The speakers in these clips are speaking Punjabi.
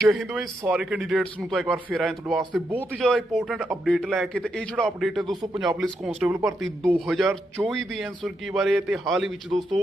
ਜੈ ਹਿੰਦ ਵੀ ਸਾਰੇ ਕੈਂਡੀਡੇਟਸ ਨੂੰ ਤਾਂ ਇੱਕ ਵਾਰ ਫੇਰ ਆਏ ਤੁਹਾਡੇ ਵਾਸਤੇ ਬਹੁਤ ਹੀ ਜ਼ਿਆਦਾ ਇੰਪੋਰਟੈਂਟ ਅਪਡੇਟ ਲੈ ਕੇ ਤੇ ਇਹ ਜਿਹੜਾ ਅਪਡੇਟ ਹੈ ਦੋਸਤੋ, ਪੰਜਾਬ ਪੁਲਿਸ ਕਾਂਸਟੇਬਲ ਭਰਤੀ 2024 ਦੀ ਐਂਸਰ ਕੀ ਬਾਰੇ ਤੇ ਹਾਲ ਹੀ ਵਿੱਚ ਦੋਸਤੋ,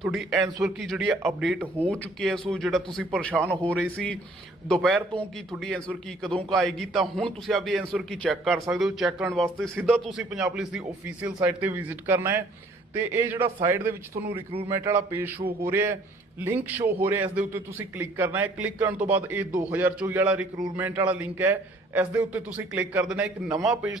ਤੁਹਾਡੀ ਐਂਸਰ ਕੀ ਜਿਹੜੀ ਹੈ ਅਪਡੇਟ ਹੋ ਚੁੱਕੀ ਹੈ, ਸੋ ਜਿਹੜਾ ਤੁਸੀਂ ਪਰੇਸ਼ਾਨ ਹੋ ਰਹੇ ਸੀ, ਦੁਪਹਿਰ ਤੋਂ ਕਿ ਤੁਹਾਡੀ ਐਂਸਰ ਕੀ ਕਦੋਂ ਕ ਆਏਗੀ, ਤਾਂ ਹੁਣ ਤੁਸੀਂ ਆਪਦੀ ਐਂਸਰ ਕੀ ਚੈੱਕ ਕਰ ਸਕਦੇ ਹੋ। ਚੈੱਕ ਕਰਨ ਵਾਸਤੇ ਸਿੱਧਾ ਤੁਸੀਂ ਪੰਜਾਬ ਪੁਲਿਸ ਦੀ ਅਫੀਸ਼ੀਅਲ ਸਾਈਟ ਤੇ ਵਿਜ਼ਿਟ ਕਰਨਾ ਹੈ। ਤੇ ਇਹ ਜਿਹੜਾ ਸਾਈਡ ਦੇ ਵਿੱਚ ਤੁਹਾਨੂੰ ਰਿਕਰੂਟਮੈਂਟ ਵਾਲਾ ਪੇਜ ਸ਼ੋ ਹੋ ਰਿਹਾ ਹੈ ਲਿੰਕ ਸ਼ੋ ਹੋ ਰਿਹਾ ਇਸ ਦੇ ਉੱਤੇ ਤੁਸੀਂ ਕਲਿੱਕ ਕਰਨਾ ਹੈ। ਕਲਿੱਕ ਕਰਨ ਤੋਂ ਬਾਅਦ ਇਹ 2024 ਵਾਲਾ ਰਿਕਰੂਟਮੈਂਟ ਵਾਲਾ ਲਿੰਕ ਹੈ। ਇਸ ਦੇ ਉੱਤੇ ਤੁਸੀਂ ਕਲਿੱਕ ਕਰ ਦੇਣਾ ਇੱਕ ਨਵਾਂ ਪੇਜ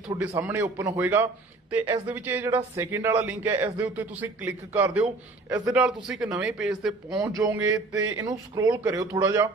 ਤੁਹਾਡੇ ਸਾਹਮਣੇ ਓਪਨ ਹੋਏਗਾ। ਤੇ ਇਸ ਦੇ ਵਿੱਚ ਇਹ ਜਿਹੜਾ ਸੈਕਿੰਡ ਵਾਲਾ ਲਿੰਕ ਹੈ, ਇਸ ਦੇ ਉੱਤੇ ਤੁਸੀਂ ਕਲਿੱਕ ਕਰ ਦਿਓ। ਇਸ ਦੇ ਨਾਲ ਤੁਸੀਂ ਇੱਕ ਨਵੇਂ ਪੇਜ ਤੇ ਪਹੁੰਚ ਜਾਓਗੇ ਤੇ ਇਹਨੂੰ ਸਕਰੋਲ ਕਰਿਓ ਥੋੜਾ ਜਿਹਾ।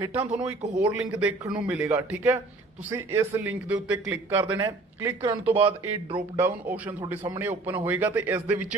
ਹੇਠਾਂ ਤੁਹਾਨੂੰ ਇੱਕ ਹੋਰ ਲਿੰਕ ਦੇਖਣ ਨੂੰ ਮਿਲੇਗਾ, ਠੀਕ ਹੈ? ਤੁਸੀਂ ਇਸ ਲਿੰਕ ਦੇ ਉੱਤੇ ਕਲਿੱਕ ਕਰ ਦੇਣਾ ਹੈ। ਕਲਿੱਕ ਕਰਨ ਤੋਂ ਬਾਅਦ ਇਹ ਡ੍ਰੌਪ ਡਾਊਨ ਆਪਸ਼ਨ ਤੁਹਾਡੇ ਸਾਹਮਣੇ ਓਪਨ ਹੋਏਗਾ ਤੇ ਇਸ ਦੇ ਵਿੱਚ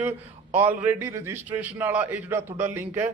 ਆਲਰੇਡੀ ਰਜਿਸਟ੍ਰੇਸ਼ਨ ਵਾਲਾ ਇਹ ਜਿਹੜਾ ਤੁਹਾਡਾ ਲਿੰਕ ਹੈ,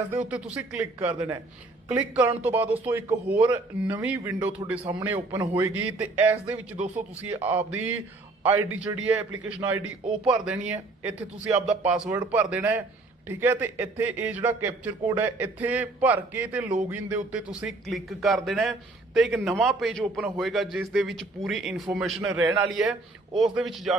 ਇਸ ਦੇ ਉੱਤੇ ਤੁਸੀਂ ਕਲਿੱਕ ਕਰ ਦੇਣਾ ਹੈ। ਕਲਿੱਕ ਕਰਨ ਤੋਂ ਬਾਅਦ ਦੋਸਤੋ ਇੱਕ ਹੋਰ ਨਵੀਂ ਵਿੰਡੋ ਤੁਹਾਡੇ ਸਾਹਮਣੇ ਓਪਨ ਹੋਏਗੀ ਤੇ ਇਸ ਦੇ ਵਿੱਚ ਦੋਸਤੋ ਤੁਸੀਂ ਆਪਦੀ ਆਈਡੀ ਜਿਹੜੀ ਹੈ ਐਪਲੀਕੇਸ਼ਨ ਆਈਡੀ ਉਹ ਭਰ ਦੇਣੀ ਹੈ। ਇੱਥੇ ਤੁਸੀਂ ਆਪਦਾ ਪਾਸਵਰਡ ਭਰ ਦੇਣਾ ਹੈ। ਠੀਕ ਹੈ, ਤੇ ਇੱਥੇ ਇਹ ਜਿਹੜਾ ਕੈਪਚਰ ਕੋਡ ਹੈ, ਇੱਥੇ ਭਰ ਕੇ ਤੇ ਲੌਗਇਨ ਦੇ ਉੱਤੇ ਤੁਸੀਂ ਕਲਿੱਕ ਕਰ ਦੇਣਾ ਹੈ ਤੇ ਇੱਕ ਨਵਾਂ ਪੇਜ ਓਪਨ ਹੋਏਗਾ, ਜਿਸ ਦੇ ਵਿੱਚ ਪੂਰੀ ਇਨਫੋਰਮੇਸ਼ਨ ਰਹਿਣ ਵਾਲੀ ਹੈ। ਉਸ ਦੇ ਵਿੱਚ ਜਾ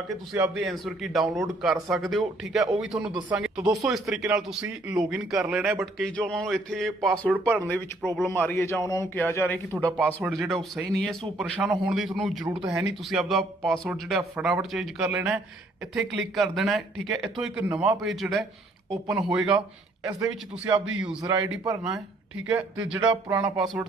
ਕੇ ਤੁਸੀਂ ਆਪਦੀ ਆਨਸਰ ਕੀ ਡਾਊਨਲੋਡ ਕਰ ਸਕਦੇ ਹੋ, ਠੀਕ ਹੈ, ਉਹ ਵੀ ਤੁਹਾਨੂੰ ਦੱਸਾਂਗੇ। ਤਾਂ ਦੋਸਤੋ, ਇਸ ਤਰੀਕੇ ਨਾਲ ਤੁਸੀਂ ਲੌਗਇਨ ਕਰ ਲੈਣਾ ਹੈ ਬਟ ਕਈ ਜੋ ਉਹਨਾਂ ਨੂੰ ਇੱਥੇ ਪਾਸਵਰਡ ਭਰਨ ਦੇ ਵਿੱਚ ਪ੍ਰੋਬਲਮ ਆ ਰਹੀ ਹੈ, ਜਾਂ ਉਹਨਾਂ ਨੂੰ ਕਿਹਾ ਜਾ ਰਿਹਾ ਕਿ ਤੁਹਾਡਾ ਪਾਸਵਰਡ ਜਿਹੜਾ ਉਹ ਸਹੀ ਨਹੀਂ ਹੈ, ਸੋ ਪਰੇਸ਼ਾਨ ਹੋਣ ਦੀ ਤੁਹਾਨੂੰ ਜ਼ਰੂਰਤ ਹੈ ਨਹੀਂ, ਤੁਸੀਂ ਆਪਦਾ ਪਾਸਵਰਡ ਜਿਹੜਾ ਫਟਾਫਟ ਚੇਂਜ ਕਰ ਲੈਣਾ ਹੈ। ਇੱਥੇ ਕਲਿੱਕ ਕਰ ਦੇਣਾ ਹੈ, ਠੀਕ ਹੈ, ਇੱਥੋਂ ਇੱਕ ਨਵਾਂ ਪੇਜ ਜਿਹੜਾ ਓਪਨ ਹੋਏਗਾ। ਇਸ ਦੇ ਵਿੱਚ ਤੁਸੀਂ ਆਪਦੀ ਯੂਜ਼ਰ ਆਈਡੀ ਭਰਨਾ ਹੈ, ਠੀਕ ਹੈ? ਤੇ ਜਿਹੜਾ ਪੁਰਾਣਾ ਪਾਸਵਰਡ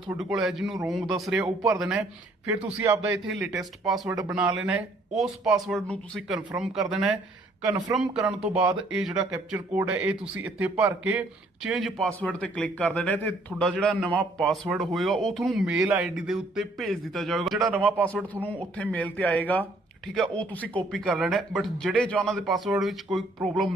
ਤੁਹਾਡੇ ਕੋਲ ਹੈ, ਜਿਹਨੂੰ ਰੋਂਗ ਦੱਸ ਰਿਹਾ ਉਹ ਭਰ ਦੇਣਾ ਹੈ। ਫਿਰ ਤੁਸੀਂ ਆਪਦਾ ਇੱਥੇ ਲੇਟੈਸਟ ਪਾਸਵਰਡ ਬਣਾ ਲੈਣਾ ਹੈ। ਉਸ ਪਾਸਵਰਡ ਨੂੰ ਤੁਸੀਂ ਕਨਫਰਮ ਕਰ ਦੇਣਾ ਹੈ। ਕਨਫਰਮ ਕਰਨ ਤੋਂ ਬਾਅਦ ਇਹ ਜਿਹੜਾ ਕੈਪਚਰ ਕੋਡ ਹੈ, ਇਹ ਤੁਸੀਂ ਇੱਥੇ ਭਰ ਕੇ ਚੇਂਜ ਪਾਸਵਰਡ ਤੇ ਕਲਿੱਕ ਕਰ ਦੇਣਾ ਹੈ ਤੇ ਤੁਹਾਡਾ ਜਿਹੜਾ ਨਵਾਂ ਪਾਸਵਰਡ ਹੋਏਗਾ, ਉਹ ਤੁਹਾਨੂੰ ਮੇਲ ਆਈਡੀ ਦੇ ਉੱਤੇ ਭੇਜ ਦਿੱਤਾ ਜਾਏਗਾ। ਜਿਹੜਾ ਨਵਾਂ ਪਾਸਵਰਡ ਤੁਹਾਨੂੰ ਉੱਥੇ ਮੇਲ ਤੇ ਆਏਗਾ ਠੀਕ ਹੈ, ਉਹ ਤੁਸੀਂ ਕਾਪੀ ਕਰ ਲੈਣਾ ਬਟ ਜਿਹੜੇ ਜਵਾਨਾਂ ਦੇ ਪਾਸਵਰਡ ਵਿੱਚ ਕੋਈ ਪ੍ਰੋਬਲਮ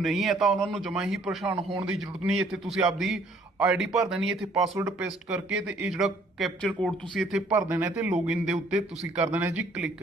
ਨਹੀਂ ਹੈ, ਤਾਂ ਉਹਨਾਂ ਨੂੰ ਜਮਾ ਹੀ ਪਰੇਸ਼ਾਨ ਹੋਣ ਦੀ ਜ਼ਰੂਰਤ ਨਹੀਂ, ਇੱਥੇ ਤੁਸੀਂ ਆਪਦੀ ਆਈਡੀ ਭਰ ਦੇਣੀ ਇੱਥੇ ਪਾਸਵਰਡ ਪੇਸਟ ਕਰਕੇ ਤੇ ਇਹ ਜਿਹੜਾ ਕੈਪਚਰ ਕੋਡ ਤੁਸੀਂ ਇੱਥੇ ਭਰ ਦੇਣਾ ਹੈ ਤੇ ਲੌਗਇਨ ਦੇ ਉੱਤੇ ਤੁਸੀਂ ਕਰ ਦੇਣਾ ਜੀ ਕਲਿੱਕ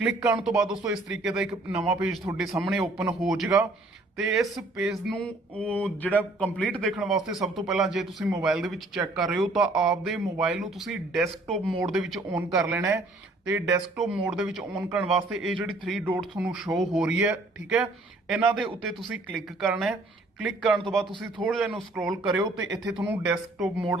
ਕਲਿੱਕ ਕਰਨ ਤੋਂ ਬਾਅਦ ਦੋਸਤੋ, ਇਸ ਤਰੀਕੇ ਦਾ ਇੱਕ ਨਵਾਂ ਪੇਜ ਤੁਹਾਡੇ ਸਾਹਮਣੇ ਓਪਨ ਹੋ ਜਾਏਗਾ। ਤੇ ਇਸ ਪੇਜ ਨੂੰ ਉਹ ਜਿਹੜਾ ਕੰਪਲੀਟ ਦੇਖਣ ਵਾਸਤੇ ਸਭ ਤੋਂ ਪਹਿਲਾਂ ਜੇ ਤੁਸੀਂ ਮੋਬਾਈਲ ਦੇ ਵਿੱਚ ਚੈੱਕ ਕਰ ਰਹੇ ਹੋ, ਤਾਂ ਆਪਦੇ ਮੋਬਾਈਲ ਨੂੰ ਤੁਸੀਂ ਡੈਸਕਟਾਪ ਮੋਡ ਦੇ ਵਿੱਚ ਔਨ ਕਰ ਲੈਣਾ ਹੈ। ਤੇ ਡੈਸਕਟਾਪ ਮੋਡ ਦੇ ਵਿੱਚ ਔਨ ਕਰਨ ਵਾਸਤੇ ਇਹ ਜਿਹੜੀ 3 ਡੋਟ ਤੁਹਾਨੂੰ ਸ਼ੋ ਹੋ ਰਹੀ ਹੈ, ਠੀਕ ਹੈ? ਇਹਨਾਂ ਦੇ ਉੱਤੇ ਤੁਸੀਂ ਕਲਿੱਕ ਕਰਨਾ ਹੈ। ਕਲਿੱਕ ਕਰਨ ਤੋਂ ਬਾਅਦ ਤੁਸੀਂ ਥੋੜਾ ਜਿਹਾ ਇਹਨੂੰ ਸਕਰੋਲ ਕਰਿਓ ਤੇ ਇੱਥੇ ਤੁਹਾਨੂੰ ਡੈਸਕਟਾਪ ਮੋਡ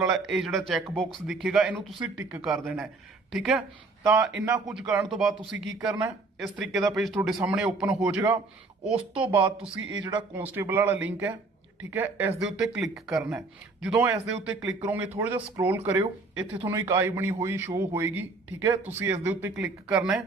ਵਾਲਾ ਇਹ ਜਿਹੜਾ ਚੈੱਕ ਬਾਕਸ ਦਿਖੇਗਾ, ਇਹਨੂੰ ਤੁਸੀਂ ਟਿਕ ਕਰ ਦੇਣਾ ਹੈ। ਠੀਕ ਹੈ? ਤਾਂ ਇੰਨਾ ਕੁਝ ਕਰਨ ਤੋਂ ਬਾਅਦ ਤੁਸੀਂ ਕੀ ਕਰਨਾ ਹੈ? ਇਸ ਤਰੀਕੇ ਦਾ ਪੇਜ ਤੁਹਾਡੇ ਸਾਹਮਣੇ ਓਪਨ ਹੋ ਜਾਏਗਾ। ਉਸ ਤੋਂ ਬਾਅਦ ਤੁਸੀਂ ਇਹ ਜਿਹੜਾ ਕਨਸਟੇਬਲ ਵਾਲਾ ਲਿੰਕ ਹੈ, ਠੀਕ ਹੈ, ਇਸ ਦੇ ਉੱਤੇ ਕਲਿੱਕ ਕਰਨਾ ਹੈ। ਜਦੋਂ ਇਸ ਦੇ ਉੱਤੇ ਕਲਿੱਕ ਕਰੋਗੇ ਥੋੜਾ ਜਿਹਾ ਸਕਰੋਲ ਕਰਿਓ। ਇੱਥੇ ਤੁਹਾਨੂੰ ਇੱਕ ਆਈ ਬਣੀ ਹੋਈ ਸ਼ੋ ਹੋਏਗੀ, ਠੀਕ ਹੈ? ਤੁਸੀਂ ਇਸ ਦੇ ਉੱਤੇ ਕਲਿੱਕ ਕਰਨਾ ਹੈ।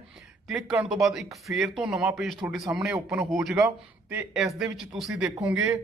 ਕਲਿੱਕ ਕਰਨ ਤੋਂ ਬਾਅਦ ਇੱਕ ਫੇਰ ਤੋਂ ਨਵਾਂ ਪੇਜ ਤੁਹਾਡੇ ਸਾਹਮਣੇ ਓਪਨ ਹੋ ਜਾਏਗਾ ਤੇ ਇਸ ਦੇ ਵਿੱਚ ਤੁਸੀਂ ਦੇਖੋਗੇ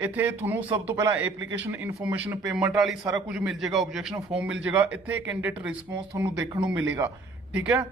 ਇੱਥੇ ਤੁਹਾਨੂੰ ਸਭ ਤੋਂ ਪਹਿਲਾਂ ਐਪਲੀਕੇਸ਼ਨ ਇਨਫੋਰਮੇਸ਼ਨ ਪੇਮੈਂਟ ਵਾਲੀ ਸਾਰਾ ਕੁਝ ਮਿਲ ਜਾਏਗਾ ਆਬਜੈਕਸ਼ਨ ਫਾਰਮ ਮਿਲ ਜਾਏਗਾ, ਇੱਥੇ ਕੈਂਡੀਡੇਟ ਰਿਸਪੌਂਸ ਤੁਹਾਨੂੰ ਦੇਖਣ ਨੂੰ ਮਿਲੇਗਾ, ਠੀਕ ਹੈ?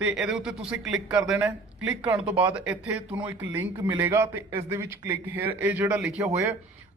ਤੇ ਇਹਦੇ ਉੱਤੇ ਤੁਸੀਂ ਕਲਿੱਕ ਕਰ ਦੇਣਾ ਹੈ। ਕਲਿੱਕ ਕਰਨ ਤੋਂ ਬਾਅਦ ਇੱਥੇ ਤੁਹਾਨੂੰ ਇੱਕ ਲਿੰਕ ਮਿਲੇਗਾ ਤੇ ਇਸ ਦੇ ਵਿੱਚ ਕਲਿੱਕ ਹੇਅਰ ਇਹ ਜਿਹੜਾ ਲਿਖਿਆ ਹੋਇਆ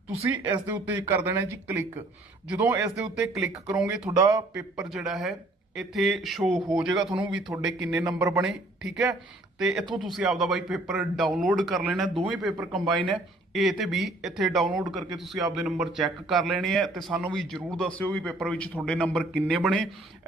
ਤੁਸੀਂ ਇਸ ਦੇ ਉੱਤੇ ਕਰ ਦੇਣਾ ਜੀ ਕਲਿੱਕ ਜਦੋਂ ਇਸ ਦੇ ਉੱਤੇ ਕਲਿੱਕ ਕਰੋਗੇ, ਤੁਹਾਡਾ ਪੇਪਰ ਜਿਹੜਾ ਹੈ, ਇੱਥੇ ਸ਼ੋ ਹੋ ਜਾਏਗਾ ਤੁਹਾਨੂੰ ਵੀ ਤੁਹਾਡੇ ਕਿੰਨੇ ਨੰਬਰ ਬਣੇ, ਠੀਕ ਹੈ? ਤੇ ਇੱਥੋਂ ਤੁਸੀਂ ਆਪਦਾ ਬਾਈ ਪੇਪਰ ਡਾਊਨਲੋਡ ਕਰ ਲੈਣਾ ਦੋਵੇਂ ਪੇਪਰ ਕੰਬਾਈਨ ਹੈ। A ਤੇ B ਇੱਥੇ ਡਾਊਨਲੋਡ ਕਰਕੇ ਤੁਸੀਂ ਆਪਦੇ ਨੰਬਰ ਚੈੱਕ ਕਰ ਲੈਣੇ ਆ ਤੇ ਸਾਨੂੰ ਵੀ ਜਰੂਰ ਦੱਸਿਓ ਵੀ ਪੇਪਰ ਵਿੱਚ ਤੁਹਾਡੇ ਨੰਬਰ ਕਿੰਨੇ ਬਣੇ।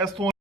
ਇਸ ਤੋਂ